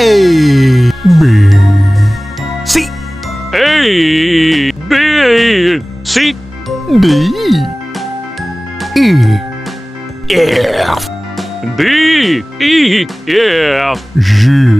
A B C. A B C. D E F. D E F. G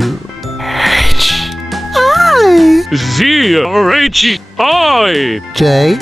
H. I Z R H I. J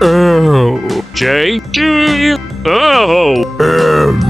L J G O. M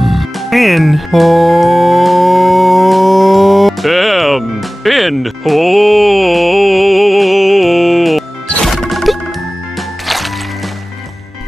N O M N O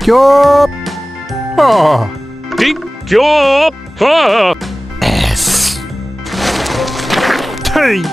Yup Ah P Q R S. T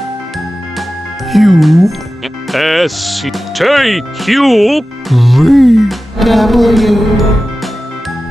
U S. T Q V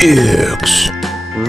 X.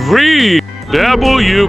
V W.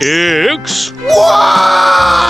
X. Y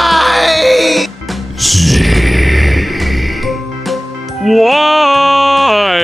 Y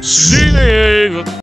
Z